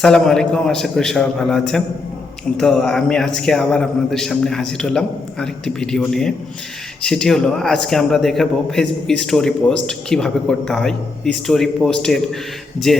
সালাম আলাইকুম, আশা করি সবাই ভালো আছেন। তো আমি আজকে আবার আপনাদের সামনে হাজির হলাম আরেকটি ভিডিও নিয়ে। সেটি হলো, আজকে আমরা দেখাবো ফেসবুক স্টোরি পোস্ট কীভাবে করতে হয়। স্টোরি পোস্টের যে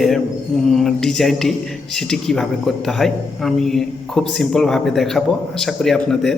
ডিজাইনটি, সেটি কীভাবে করতে হয়, আমি খুব সিম্পলভাবে দেখাবো। আশা করি আপনাদের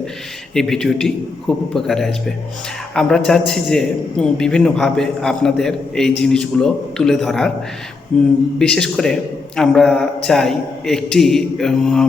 এই ভিডিওটি খুব উপকারে আসবে। আমরা চাচ্ছি যে বিভিন্নভাবে আপনাদের এই জিনিসগুলো তুলে ধরার। বিশেষ করে আমরা চাই একটি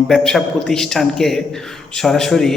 ব্যবসা প্রতিষ্ঠানকে সরাসরি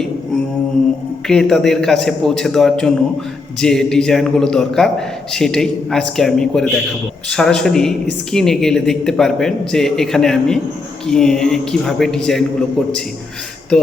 ক্রেতাদের কাছে পৌঁছে দেওয়ার জন্য যে ডিজাইনগুলো দরকার, সেটাই আজকে আমি করে দেখাবো। সরাসরি স্ক্রিনে গেলে দেখতে পারবেন যে এখানে আমি কীভাবে ডিজাইনগুলো করছি। তো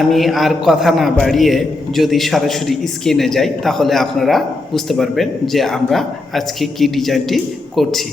আমি আর কথা না বাড়িয়ে যদি সরাসরি স্ক্রিনে যাই, তাহলে আপনারা বুঝতে পারবেন যে আমরা আজকে কি ডিজাইনটি করছি।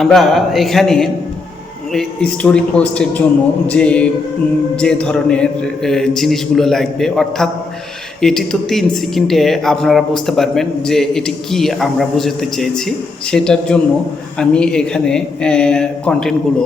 আমরা এখানে স্টোরি পোস্টের জন্য যে যে ধরনের জিনিসগুলো লাগবে, অর্থাৎ এটি তো তিন সেকেন্ডে আপনারা বুঝতে পারবেন যে এটি কি আমরা বোঝাতে চেয়েছি। সেটার জন্য আমি এখানে কন্টেন্টগুলো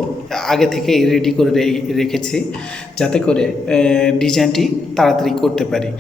আগে থেকে রেডি করে রেখেছি, যাতে করে ডিজাইনটি তাড়াতাড়ি করতে পারি।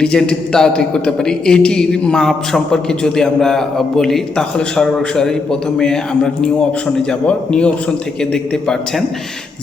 ডিজাইনটি তাড়াতাড়ি করতে পারি। এটির মাপ সম্পর্কে যদি আমরা বলি, তাহলে সরাসরি প্রথমে আমরা নিউ অপশনে যাব। নিউ অপশন থেকে দেখতে পাচ্ছেন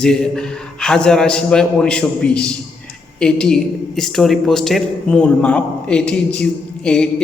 যে হাজার আশি বাই উনিশশো বিশ। এটি স্টোরি পোস্টের মূল মাপ। এটি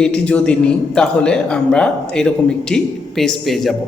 এটি যদি নিই, তাহলে আমরা এরকম একটি পেজ পেয়ে যাব।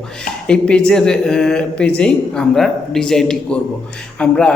এই পেজের পেজেই আমরা ডিজাইনটি করব। আমরা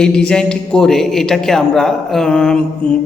এই ডিজাইনটি করে এটাকে আমরা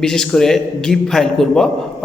বিশেষ করে গিফট ফাইল করব,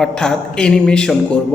অর্থাৎ অ্যানিমেশন করব।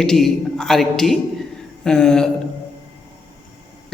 এটি আরেকটি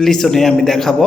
লিসনে আমি দেখাবো।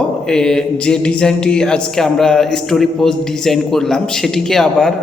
যে ডিজাইনটি আজকে আমরা স্টোরি পোস্ট ডিজাইন করলাম, সেটিকে আবার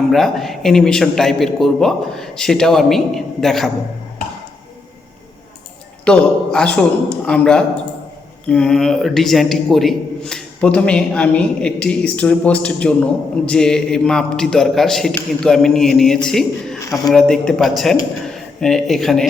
আমরা অ্যানিমেশন টাইপের করব, সেটাও আমি দেখাবো। তো আসুন আমরা ডিজাইনটি করি। প্রথমে আমি একটি স্টোরি পোস্টের জন্য যে মাপটি দরকার, সেটি কিন্তু আমি নিয়ে নিয়েছি। আপনারা দেখতে পাচ্ছেন এখানে।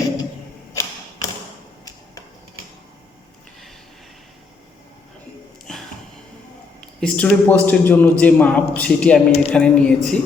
স্টোরি পোস্টের জন্য যে মাপ, সেটি আমি এখানে নিয়েছি।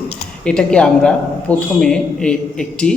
এটাকে আমরা প্রথমে একটি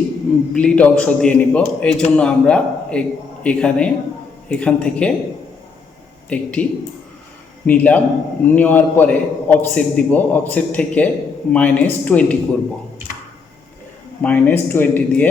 ব্লিড অংশ দিয়ে নিব। এই জন্য আমরা এখানে, এখান থেকে একটি নিলাম, নেওয়ার পরে অফসেট দিব অফসেট থেকে মাইনাস টোয়েন্টি করব। মাইনাস টোয়েন্টি দিয়ে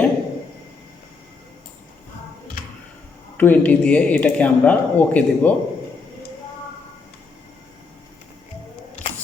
টোয়েন্টি দিয়ে এটাকে আমরা ওকে দেব।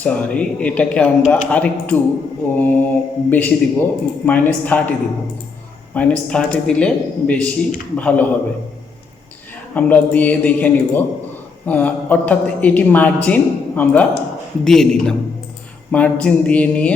সরি এটাকে আমরা আরেকটু বেশি দিব মাইনাস থার্টি দিব। মাইনাস থার্টি দিলে বেশি ভালো হবে। আমরা দিয়ে দেখে নিব। অর্থাৎ এটি মার্জিন আমরা দিয়ে নিলাম। মার্জিন দিয়ে নিয়ে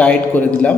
গাইড করে দিলাম।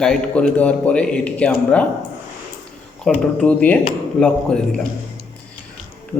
গাইড করে দেওয়ার পরে এটিকে আমরা কন্ট্রোল টু দিয়ে লক করে দিলাম।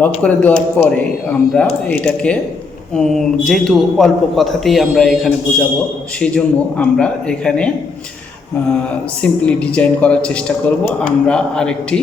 লক করে দেওয়ার পরে আমরা এটাকে যেহেতু অল্প কথাতেই আমরা এখানে বোঝাবো সেই জন্য আমরা এখানে সিম্পলি ডিজাইন করার চেষ্টা করব। আমরা আরেকটি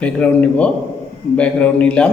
ব্যাকগ্রাউন্ড নেব। ব্যাকগ্রাউন্ড নিলাম।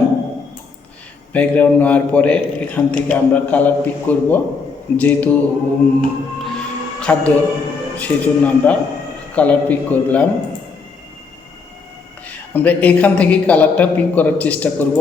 ব্যাকগ্রাউন্ড নেওয়ার পরে এখান থেকে আমরা কালার পিক করব। যেহেতু খাদ্য সেই জন্য আমরা কালার পিক করলাম। আমরা এখান থেকে কালারটা পিক করার চেষ্টা করব।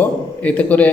এতে করে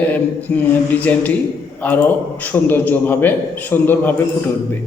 ডিজাইনটি আরও সৌন্দর্যভাবে, সুন্দরভাবে ফুটে উঠবে।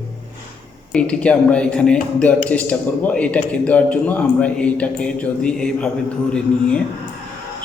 এইটিকে আমরা এখানে দেওয়ার চেষ্টা করব। এটাকে দেওয়ার জন্য আমরা এইটাকে যদি এইভাবে ধরে নিয়ে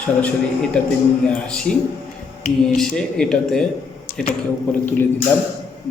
সরাসরি এটাতে নিয়ে আসি। নিয়ে এসে এটাতে, এটাকে উপরে তুলে দিলাম।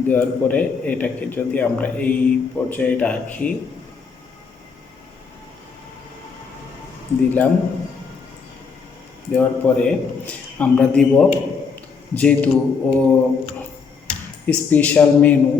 দেওয়ার পরে এটাকে যদি আমরা এই পর্যায়ে রাখি, দিলাম। দেওয়ার পরে আমরা দিব, যেহেতু ও স্পেশাল মেনু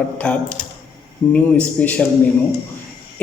অর্থাৎ নিউ স্পেশাল মেনু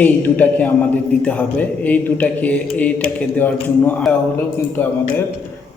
এই দুটাকে আমাদের দিতে হবে। এই দুটাকে, এইটাকে দেওয়ার জন্য হলেও কিন্তু আমাদের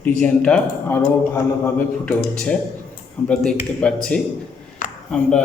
ডিজাইনটা আরও ভালোভাবে ফুটে উঠছে। আমরা দেখতে পাচ্ছি। আমরা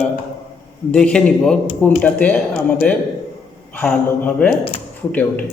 দেখে নিব কোনটাতে আমাদের ভালোভাবে ফুটে ওঠে।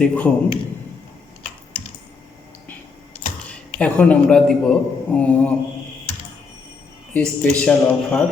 দেখুন। এখন আমরা দিব স্পেশাল অফার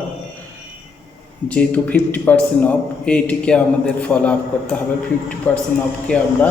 যেহেতু ফিফটি পার্সেন্ট অফ এইটিকে আমাদের ফলো আপ করতে হবে। ফিফটি পার্সেন্ট অফকে আমরা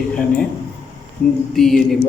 এখানে দিয়ে নিব।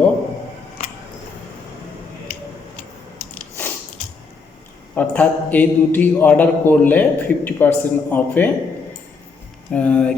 অর্থাৎ এই দুটি অর্ডার করলে ফিফটি পার্সেন্ট অফে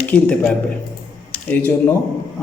কিনতে পারবে। এই জন্য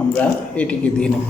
আমরা এটিকে দিয়ে নেব।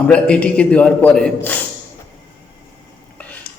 আমরা এটিকে দেওয়ার পরে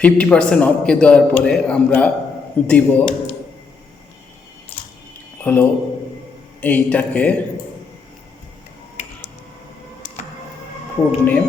ফিফটি পার্সেন্ট অফকে দেওয়ার পরে আমরা দিব হলো এইটাকে ফুড নেম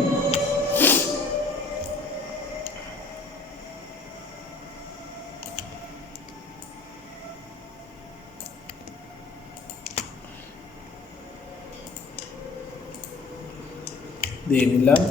দিয়ে নিলাম।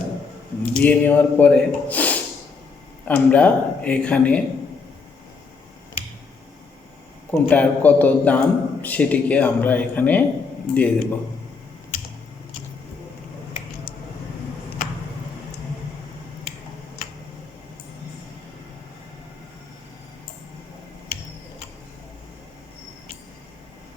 দিয়ে নেওয়ার পরে আমরা এখানে কোনটার কত দাম সেটিকে আমরা এখানে দিয়ে দেব।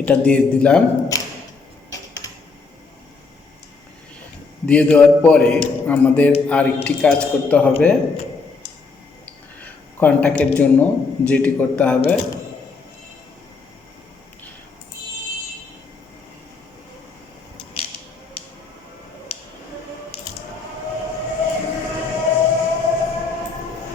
এটা দিয়ে দিলাম। দিয়ে দেওয়ার পরে আমাদের আরেকটি কাজ করতে হবে। কন্ট্যাক্টের জন্য যেটি করতে হবে।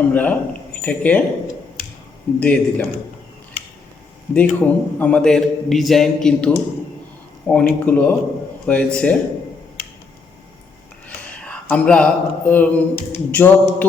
আমরা এটাকে দিয়ে দিলাম। দেখুন, আমাদের ডিজাইন কিন্তু অনেকগুলো হয়েছে। আমরা যত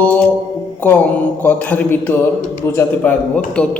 কম কথার ভিতর বোঝাতে পারব, তত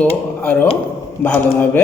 আরও ভালোভাবে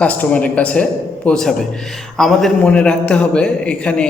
কাস্টমারের কাছে পৌঁছাবে। আমাদের মনে রাখতে হবে, এখানে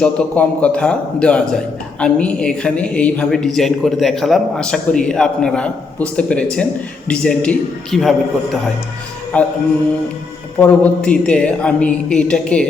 যত কম কথা দেওয়া যায়, আমি এখানে এইভাবে ডিজাইন করে দেখালাম। আশা করি আপনারা বুঝতে পেরেছেন ডিজাইনটি কীভাবে করতে হয়। পরবর্তীতে আমি এইটাকে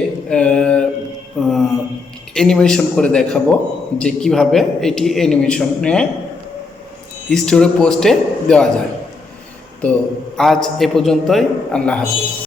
অ্যানিমেশন করে দেখাবো যে কীভাবে এটি অ্যানিমেশনে স্টোরে পোস্টে দেওয়া যায়। তো আজ এ পর্যন্তই, আল্লাহ হাফিজ।